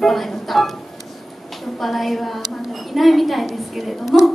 酔っ払いの歌。酔っ払いはまだいないみたいですけれども、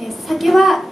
え酒は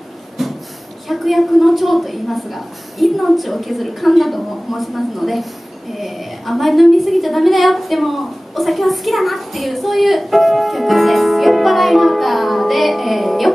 百薬の長と言いますが命を削る勘だとも申しますので、えーあまり飲みすぎちゃダメだよ。でもお酒は好きだなっていうそういう曲です。酔っ払いの歌で、えー酔っ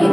今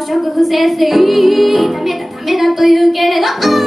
食不正水ダメだダメだと言うけれど。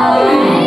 Oh, yeah.